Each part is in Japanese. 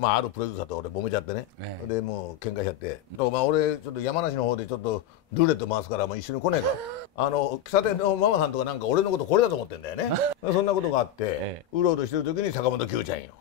まああるプロデューサーと俺揉めちゃってね、ええ、でもう喧嘩しちゃって「まあ俺ちょっと山梨の方でちょっとルーレット回すからまあ一緒に来ねえか」あの喫茶店のママさんとかなんか俺のことこれだと思ってんだよね。そんなことがあって、ええ、うろうろしてる時に坂本九ちゃんよ。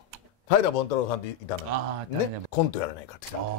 平凡太郎さんっていたのよ、ね、コントやらないかって言った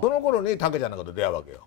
その頃に竹ちゃんなんかと出会うわけよ。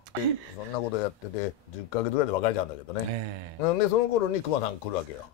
そんなことやってて10か月ぐらいで別れちゃうんだけどね、えー、でその頃に熊さん来るわけよ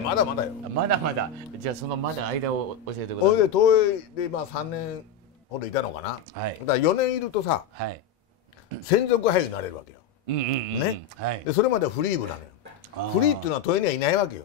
まだまだよ。まだまだ。じゃあそのまだ間を教えてください。それで東映でまあ3年ほどいたのかな、はい、だから4年いるとさ、はい、専属俳優になれるわけよ、うんうんうん、ね、はい、でそれまではフリー部なのよ。フリーっていうのは東映にはいないわけよ。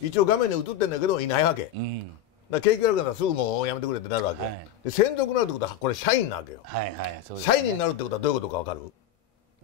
一応画面に映ってんだけどいないわけ、うん、だ景気悪くなったらすぐもうやめてくれってなるわけ、はい、で専属になるってことはこれ社員なわけよ、はいはいね、社員になるってことはどういうことか分かる？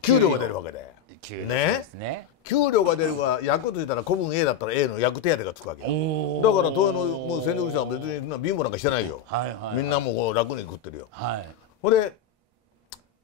給料が出るわけで給料。ね。ね。給料が出るは役といたら古文 A だったら A の役手当がつくわけよ。だから東映のもう戦力者は別に貧乏なんかしてないよ、はいはいはい、みんなもう楽に食ってるよ、はい、ほで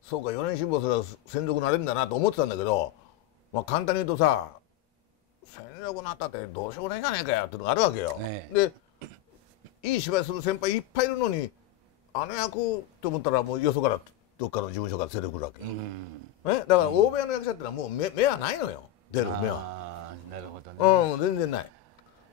そうか4年辛抱すれば専属なれるんだなと思ってたんだけど、まあ、簡単に言うとさ専属なったってどうしようもないじゃねえかよっていうのがあるわけよ、ね、でいい芝居する先輩いっぱいいるのにあの役って思ったらもうよそからどっかの事務所から連れてくるわけ、うん、ね、だから大部屋の役者ってのはもう目目はないのよ。出る目は。なるほどね。うん全然ない。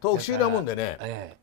と不思議なもんでね、え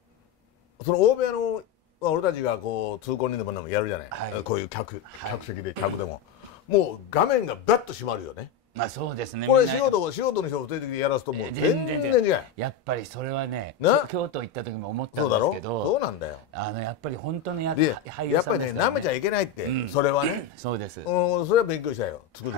え、その大部屋の俺たちがこう通行人でもやるじゃない、はい、こういう客客席で客でも、もう画面がバッと閉まるよねまあそうですね。これ素人素人の人を連れてやらすともう全然違う。やっぱりそれはね、京都行った時も思ったんですけど、そうなんだよ。あのやっぱり本当のや俳優やっぱりね舐めちゃいけないって、それはね。そうです。うんそれは勉強したよ作る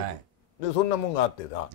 時。でそんなもんがあってさ、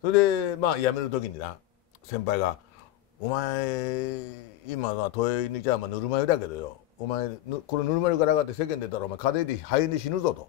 それでまあ辞める時にな先輩が「お前今は都営にじゃあぬるま湯だけどよお前これぬるま湯から上がって世間出たらお前風邪で肺炎で死ぬぞ」と。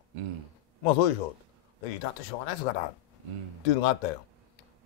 まあそうでしょう。だってしょうがないですからっていうのがあったよ。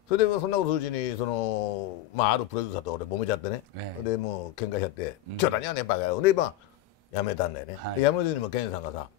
それでそんなことするうちにその、まあ、あるプロデューサーと俺揉めちゃってね、ええ、でもう喧嘩しちゃって「ちょ何やねんバカよ」でまあ辞めたんだよね、はい、辞める時にも健さんがさ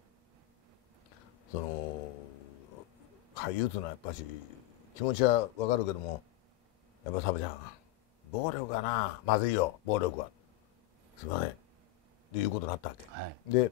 その俳優っていうのはやっぱし気持ちは分かるけどもやっぱサブちゃん暴力がなまずいよ暴力は。すいません。っていうことになったわけ、はい、で、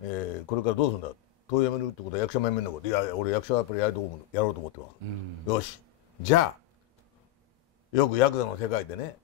えー、これからどうするんだ東辞めるってことは役者面々のこと。いや俺役者はやっぱりやろうやろうと思ってます、うん、よし。じゃあよくヤクザの世界でね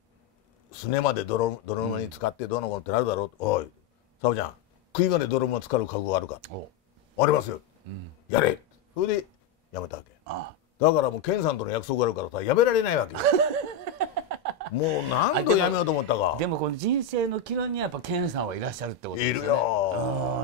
すねまで泥泥沼に使ってどうのこうのってなるだろう、うん、おいサブちゃん食い金泥沼使う覚悟あるか。ありますよ、うん、やれ。それでやめたわけ。だからもう健さんとの約束があるからさやめられないわけ もう何度やめようと思ったか。でもこの人生の岐路にやっぱ健さんはいらっしゃるってことですね。いるよ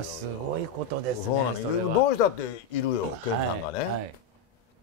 すごいことですねどうしたっているよ健さんがね、はい。はい、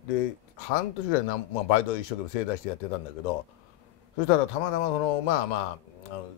で半年ぐらいな、まあ、バイト一生懸命正座してやってたんだけどそしたらたまたまそのまあまああの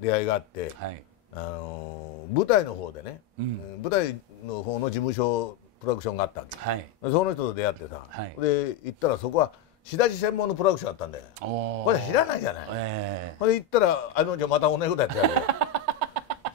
出会いがあって、はい、あの舞台の方でね、うん、舞台の方の事務所プロダクションがあったわけ、はい、その人と出会ってさ、はい、で行ったらそこは仕出し専門のプロダクションだったんでこれ知らないじゃない、えー、ほんで行ったらあのじゃまた同じことやってやる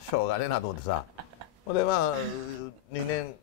しょうがねえなと思ってさ。ほんでまあ2年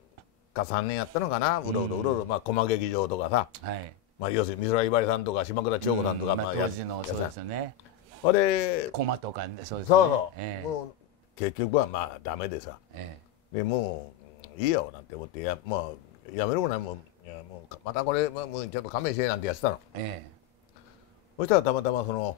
か3年やったのかな。うろうろうろうろ、まあ、駒劇場とかさ、はい、まあ、要するに美空ひばりさんとか島倉千代子さんとか、うん、まあ、当時のそうですよね。ほれ駒とかそうですね。そうそう、えー、もう結局はまあダメでさ、えー、でもういいよなんて思ってや,、まあ、やめるもない。もんいやもうまたこれ、まあ、もうちょっと勘弁してなんてやってたの、えー、そしたらたまたまその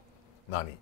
何？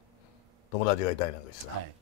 友達がいたりなんかしてさ、はい、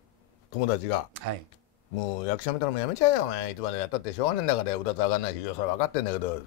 友達が、はい。もう役者見たらもうやめちゃえよお前。いつまでやったってしょうがねえんだから歌と上がんないしいやそれ分かってん。だけど、うん、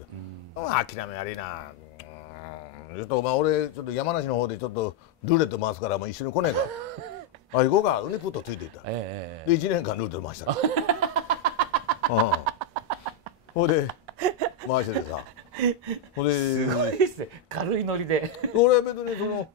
諦め悪いな。ちょっとまあ俺ちょっと山梨の方でちょっとルーレット回すからまあ一緒に来ねえか。あ行こうか。ウニプッとついていった、ええ、で1年間ルーレット回した。うん。ほいで回しててさ。ほで。すごいですね。軽いノリで。俺は別にその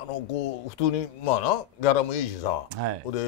あのこう普通にまあなギャラもいいしさ、はい、ほで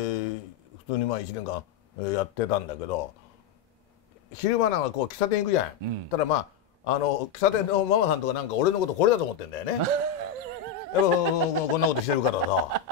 普通にまあ1年間やってたんだけど昼間なんかこう喫茶店行くじゃん、うん、ただまああの喫茶店のママさんとかなんか俺のことこれだと思ってんだよね。やっぱこんなことしてるからさは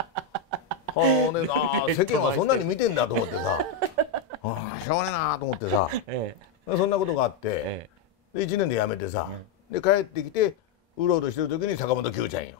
あねあ世間はそんなに見てんだと思ってさ。あしょうがねえなと思ってさ、ええ、そんなことがあって、ええ、で1年で辞めてさ、で帰ってきてうろうろしてる時に坂本九ちゃんよ。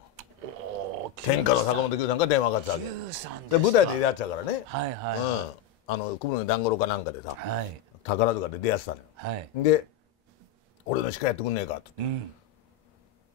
天下の坂本九さんが電話かかってたわけで舞台で出会ってたからね、はいはい、うん、あの雲の団子ろかなんかでさ、はい、宝塚で出会ってたのよ、はい、で「俺の司会やってくんねえか」って。言って。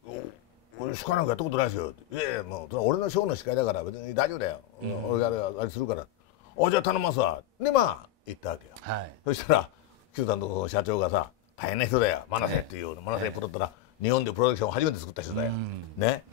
うん。俺司会なんかやったことないですよ」いやいやもう俺のショーの司会だから別に大丈夫だよ、うん、俺があれするから「おじゃあ頼ますわ」でまあ行ったわけよ、はい、そしたら九さんの社長がさ「大変な人だよ。真瀬っていう、真瀬プロったら日本でプロダクションを初めて作った人だよ、ね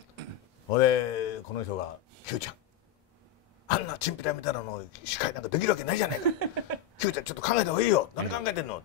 ほれこの人が「Q ちゃん。あんなチンピラみたいなの司会なんかできるわけないじゃないか。Q ちゃんちょっと考えた方がいいよ。何考えてんの?」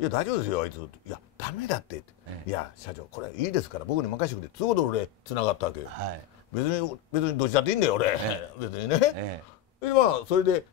いや大丈夫ですよあいつ」いやダメだって」いや社長これいいですから僕に任せてくれ」つうことで俺つながったわけよ、はい、別に別にどっちだっていいんだよ俺、別にね、ええ、でまあそれで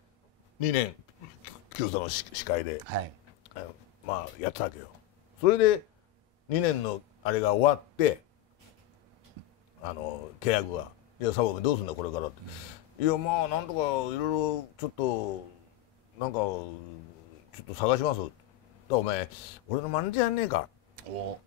2年 Q さんの司会で、はい、まあやってたわけよ。それで2年のあれが終わってあの契約が「いや佐保君どうすんだこれから」って「いやまあなんとかいろいろちょっとなんかちょっと探します」だお前俺のマネージャーやんねえか」お。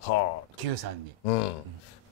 はあ。Q さんに。うん。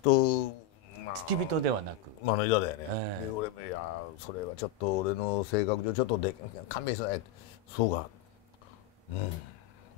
とまあ。付き人ではなく。マネージャーだよね、えー、で俺いやそれはちょっと俺の性格上ちょっとで勘弁してないそうか。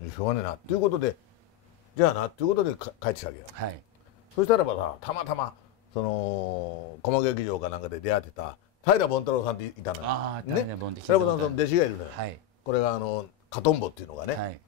うん。しょうがねえな。っていうことでじゃあな。っていうことで帰ってきたわけよ、はい、そしたらばさたまたまその駒劇場かなんかで出会ってた平凡太郎さんっていたのよ。あね、平凡太郎さんの弟子がいるのよ。はい、これがあのカトンボっていうのがね。はい、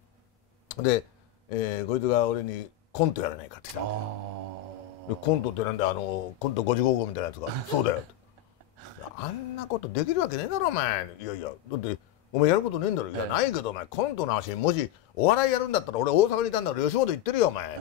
で、えー、こいつが俺にコントやらないかって言ったの。コントってなんだあのコント55号みたいなやつが「そうだよ」って。あんなことできるわけねえだろお前。いやいやだってお前やることねえんだろ、い。やないけどお前コントの話もしお笑いやるんだったら俺大阪にいたんだから吉本行ってるよお前。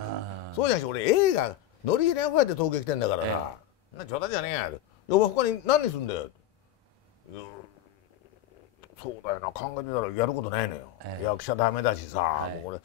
そうじゃんし俺映画乗り切れなくやって東京来てんだからな、ええ、冗談じゃねえやお前他に何にすんだよ。そうだよな考えてたらやることないのよ、ええ、役者ダメだしさ、はい、もうこれ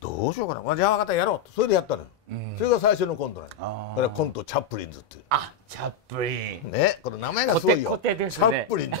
どうしようかな、まあ、じゃあ分かったやろうそれでやったのよ、うん、それが最初のコントなのこれコントチャップリンズっていう。あチャップリン。ねこの名前がすごいよ、ね、チャップリンズ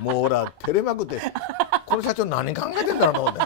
もうほら照れまくって この社長何考えてんだろうと思って。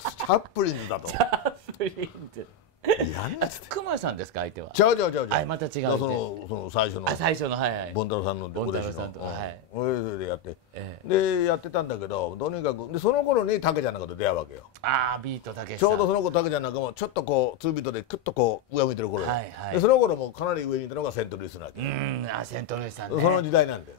チャップリンズだとチャップリンズやんなっつって。熊さんですか相手は？違う違う違う違う。また違うそのその最初の。最初のはいはい。ボンタロさんのボンタロさんとはい。それでやって、でやってたんだけどとにかくでその頃に竹ちゃんなんかと出会うわけよ。ああビート竹ちょうどその子竹ちゃんなんかもちょっとこうツービートでクッとこう上向いてる頃はいはい。でその頃もかなり上にいたのがセントルイスなわけうんあセントルイスさんその時代なんだよ。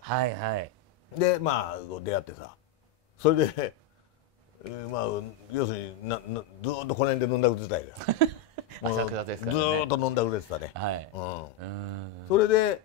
はいはい。でまあ出会ってさ。それでまあ要するにななずっとこの辺で飲んだくれてたよ浅草ですから、ね、ずっと飲んだくれてたね。はい。うん。それで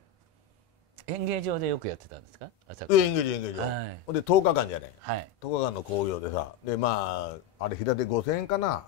演芸場でよくやってたんですか？演芸場演芸場、はい、で10日間じゃない、はい、10日間の興行でさでまああれ平手5000円かな。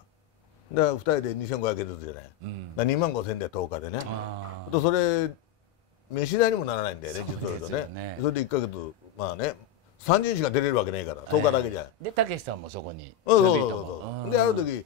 で2人で2500円ずつじゃない、うん、2万5000円で10日でね。あとそれ飯代にもならないんだよね。実は言うとね。それで1か月まあね30日が出れるわけないから10日だけじゃ、でたけしさんもそこにそうそうそうそう。である時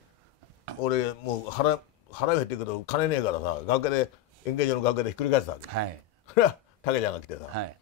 俺もう腹腹減ってるけど金ねえからさ楽屋で演芸場の楽屋でひっくり返ってたわけ、はい、それはたけちゃんが来てさ「はい、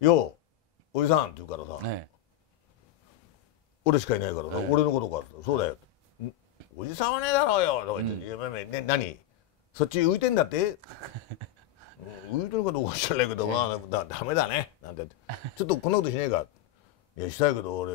ようおじさん」って言うからさ、はい、俺しかいないからさ、はい、俺のことかそうだよ」おじさんはねえだろうよ」とか言って「うん、ね何？そっち浮いてんだって?」浮いてるかどうか知らないけど、まあだダメだねなんて。ちょっとこんなことしねえか。いやしたいけど俺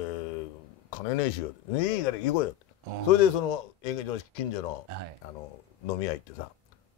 金ねえしよ。いいから行こうよ。ってそれでその演芸場の近所の,、あの飲み屋行ってさ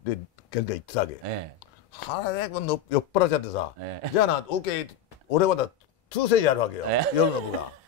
でガンガン行ってたわけ、ええ、腹での酔っ払っちゃってさ、ええ、じゃあな OK 俺まだ通世時あるわけよ、ええ、夜の部が。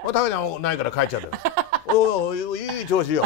食べちゃんないから帰っちゃって おおいい調子よ。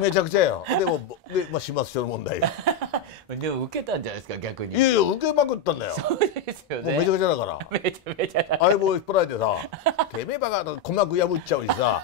めちゃくちゃよ。でもで、まあ、始末書の問題でも受けたんじゃないですか逆に。いやいや受けまくったんだよ。そうですよね。めちゃくちゃだから。めちゃめちゃ相棒引っ張られてさ「てめえバカ鼓膜破っちゃうしさ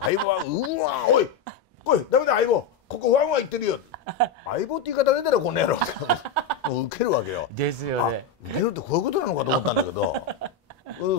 相棒はうわおい来いダメだ相棒ここワンワン言ってるよ。相棒って言い方ねえだろこの野郎もう受けるわけよ。ですよね。受けるってこういうことなのかと思ったんだけど。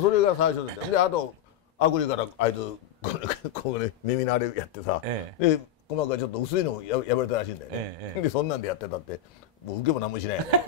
それが最初で。であとアグリからあいつこれこうね耳のあれやってさ、ええ、で鼓膜がちょっと薄いのや破れたらしいんだよね、ええ、でそんなんでやってたって。もう受けも何もしないよね。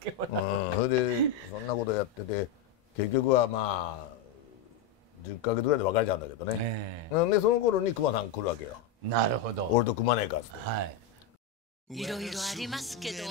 うん、それでそんなことやってて。結局はまあ10か月ぐらいで別れちゃうんだけどね、えー、でその頃に熊さん来るわけよ。なるほど。俺と組まねえかっって、はい。いろいろありますけど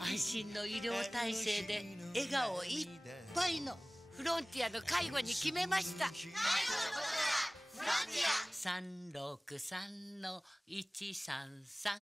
安心の医療体制で笑顔いっぱいのフロンティアの介護に決めました。介護のことならフロンティア。363の133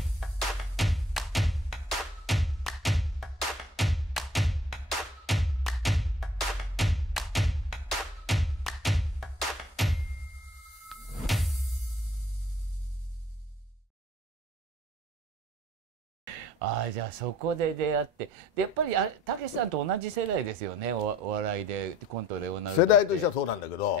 ああじゃあそこで出会って。でやっぱりたけしさんと同じ世代ですよね。おお笑いでコントでおなる世代としてはそうなんだけど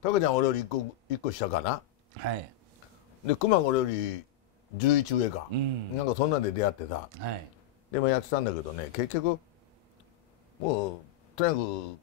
たけちゃん俺より1個一個下かな？はい。で熊が俺より11上か、うん、なんかそんなんで出会ってさ、はい、でもやってたんだけどね結局もうとにかく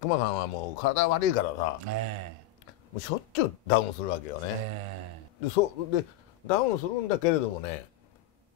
熊さんはもう体悪いからさ、えー、もうしょっちゅうダウンするわけよね、えー、でそでダウンするんだけれどもね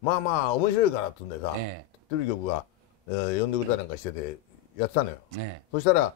まあまあ面白いからっつうんでさ、ええ、テレビ局が、えー、呼んでくれたりなんかしててやってたのよ、ええ、そしたら、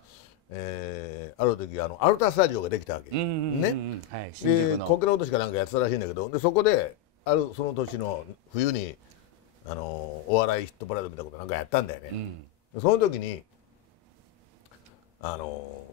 えー、ある時あのアルタスタジオができたわけ、ね、はい、でこけら落としかなんかやってたらしいんだけどでそこであるその年の冬にあのお笑いヒットパレードみたいなことなんかやったんだよね、うん、その時にあの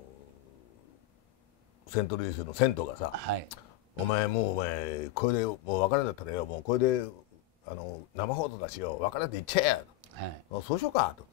セントルイスの銭湯がさ、はい、お前もうお前これでもう別れだったらよもうこれであの生放送だしよ別れて行っちゃえはい、そうしようかと。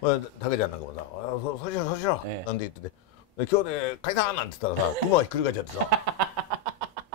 たけちゃんなんかもさ「そそうしろそうしろ」ええ、なんて言ってて「で今日で解散!」なんて言ったらさ 馬がひっくり返っちゃってさ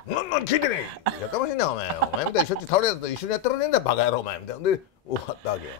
「なんなん聞いてねえ。やかましいんだよお前。お前みたいにしょっちゅう倒れたと一緒にやってらねえんだバカ野郎お前」みたいな。で終わったわけよ。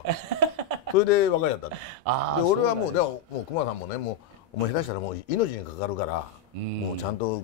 それで別れちゃったで俺はもうでももう熊さんもねもうお前下手したらもう命にかかるからもうちゃんと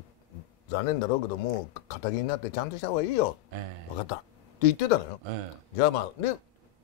残念だろうけどもう敵になってちゃんとした方がいいよ、えー、分かった言ってたのよ、ええ、じゃあまあで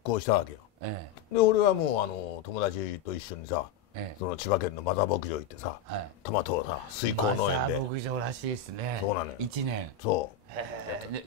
こうしたわけよ、ええ、で俺はもうあの友達と一緒にさ、ええ、その千葉県のマザー牧場行ってさ、はい、トマトをさ水耕農園で。マザー牧場らしいですね。そうなのよ。1年。そう。え。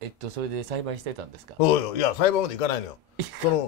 えっとそれで栽培してたんですか？そうよいや栽培まで行かないのよ。その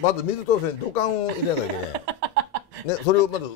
まず水通せに土管を入れなきゃいけない ね。それをまず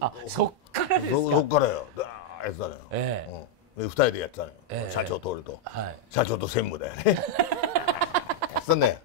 あそっからですか？そっからよ。だーやってたのよ、ええ。うん、2人でやってたのよ、ええ、社長通ると、はい、社長と専務だよねそね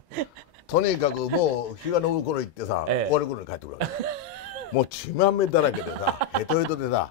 とにかくもう日が昇る頃行ってさ、ええ、終わる頃に帰ってくるわけ。もう血まめだらけでさ ヘトヘトでさ。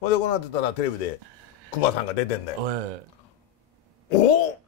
ほんでこうなってたらテレビで熊さんが出てんだよ、ええ、お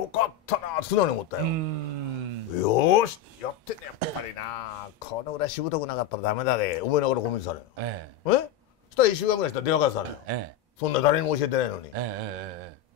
よかったな素直に思ったよ。よしやってねやっぱりな。このぐらいしぶとくなかったらダメだで。思いながらコメントされええ。え？そしたら1週間ぐらいしたら電話かけたの。よ、ええ、そんな誰にも教えてないのに、ええええ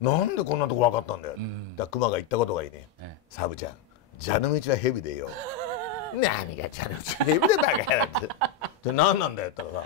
なんでこんなとこ分かったんだよ、うん、だ熊が言ったことがいいね、ええ、サブちゃん蛇の道は蛇でよ。何が蛇の道？蛇でバカやって。で何なんだよったらさ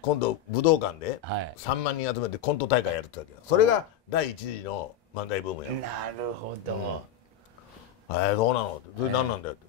今度武道館で3万人集めてコント大会やるってわけよ。それが第一次の漫才ブームや。なるほど、うん、えー、そうなの？それ何なんだよって、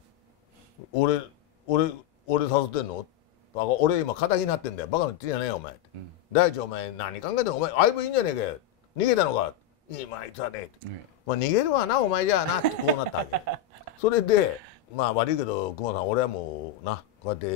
えー、俺俺俺誘ってんの？俺今敵になってんだよ。バカな言ってんじゃねえよお前って、うん、第一お前何考えてんの？お前相棒いいんじゃねえかよ逃げたのか？今あいつはね、うん、まあ、逃げるわなお前じゃあなってこうなったわけ。それでまあ悪いけど熊さん俺はもうなこうやって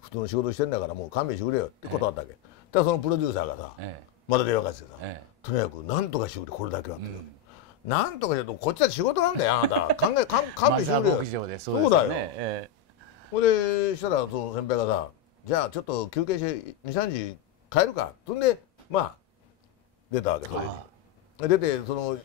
普通の仕事してんだからもう勘弁してくれよって断ったわけ、ええ、ただそのプロデューサーがさ、ええ、まだ電話かけてさ、ええ、とにかく何とかしてくれこれだけはって、うん、なんとかしとこっちは仕事なんだよあなた考え 勘弁してくれよ。そう、だよ、ええ、ほでしたらその先輩がさじゃあちょっと休憩して23時帰るかそんでまあ出たわけそれに。出てその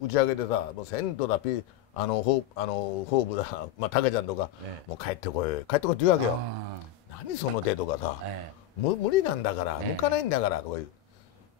打ち上げでさもう銭湯だピあのホあのホーブだ まあタケちゃんとか、ええ、もう帰ってこい帰ってこいって言うわけよ。何その手とかさ、ええ、無理なんだから向かないんだからとか言う。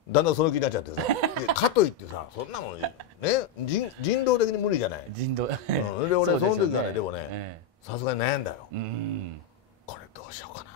だんだんその気になっちゃってさ。かといってさそんなもんね人人道的に無理じゃない。人道、うん、で俺その時はねでもねさすがに悩んだよ、うん、これどうしようかな。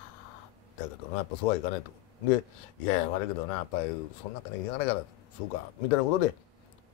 だけどなやっぱそうはいかないとでいやいや悪いけどなやっぱりそんな金いかないからそうかみたいなことで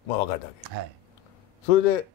まあ別れたわけ、はい、それで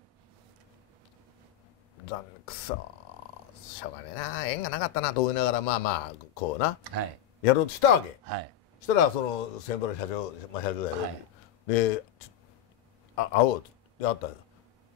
残念くそしょうがねえな縁がなかったなと思いながらまあまあこうな、はい、やろうとしたわけ、はい、したらその先輩の社長、まあ、社長だよ、はい、であ会おうってやった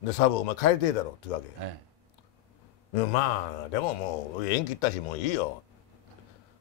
でサブお前帰りてえだろって言うわけ、はい、まあでももう縁切ったしもういいよ。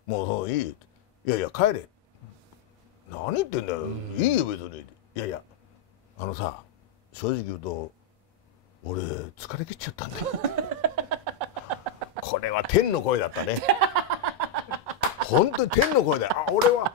もうそういいいやいや帰れ。何言ってんだよ、いいよ別に。いやいやあのさ正直言うと俺疲れ切っちゃったんだよ。これは天の声だったね。本当に天の声であ俺は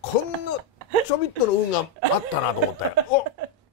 こんなちょびっとの運があったなと思ったよ。お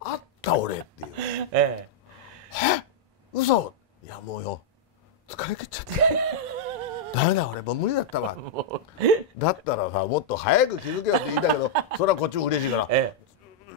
あった俺っていう、ええ、え嘘。いやもうよ。疲れ切っちゃったダメだ俺もう無理だったわ。だったらさもっと早く気づけよって言いたけど それはこっちも嬉しいから、え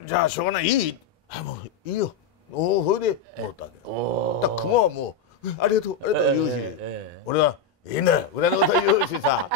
え、じゃあしょうがないいい？もういいよ。おおそれで戻ったわけよ。だ熊はもうありがとうありがとう言うし、え、俺はいいんだよ裏のこと言うしさ。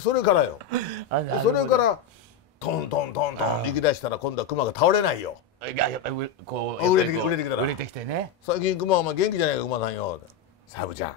それからよ。それからトントントントン行き出したら今度は熊が倒れないよ。いややっぱりこう売れて売れてきたら売れてきてね。最近熊はお前元気じゃないか熊さんよ。サブちゃん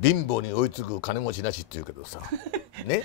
貧乏に追いつく金持ちなしって言うけどさ。ね？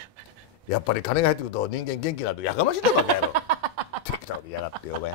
やっぱり金が入ってくると人間元気になるやかましいんだバカ野郎適当にやがってよお前。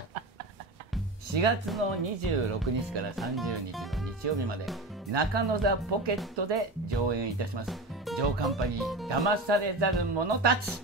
4月の26日から30日の日曜日まで中野座ポケットで上演いたします。ジョーカンパニー騙されざる者たち。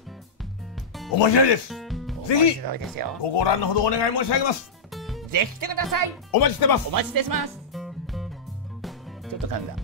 面白いです。ぜひごご覧のほどお願い申し上げます。ぜひ来てください。お待ちしてます。お待ちしてます。ちょっと噛んだ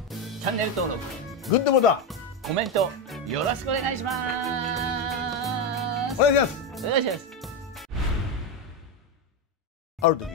チャンネル登録。グッドボタン。コメントよろしくお願いします。お願いします。お願いします。ある時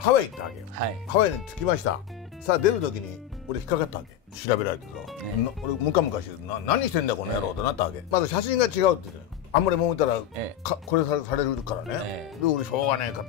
ハワイ行ったわけよ、はい、ハワイに着きました。さあ出る時に俺引っかかったわけ。調べられてさ、ね、俺ムカムカしてな何してんだこの野郎ってなったわけ、まず写真が違うって言ってあんまり揉めたら、ええ、かこれさされるからね、ええ、で俺しょうがねえか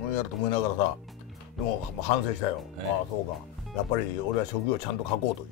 もうやると思いながらさ。でも反省したよ、ああそうか。やっぱり俺は職業ちゃんと書こうという。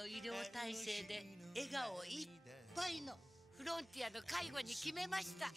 の医療体制で笑顔いっぱいのフロンティアの介護に決めました。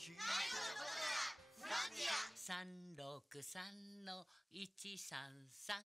363の133